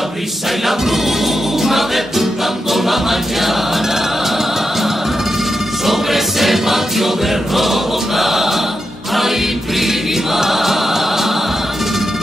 la brisa y la bruma despuntando la mañana. Sobre ese patio de roca, ahí prima,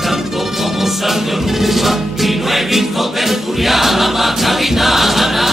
tanto como sal de oruga y no he visto tertuliana más capitana.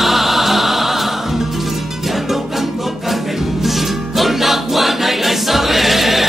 Ya no canto Carmelucci con la guana y la Isabel,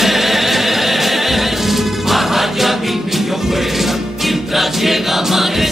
más allá mis niños juegan mientras llega María.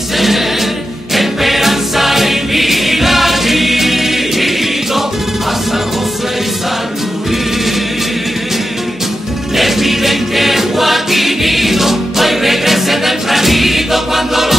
Luis. Le piden que Joaquinito hoy regrese tempranito cuando lo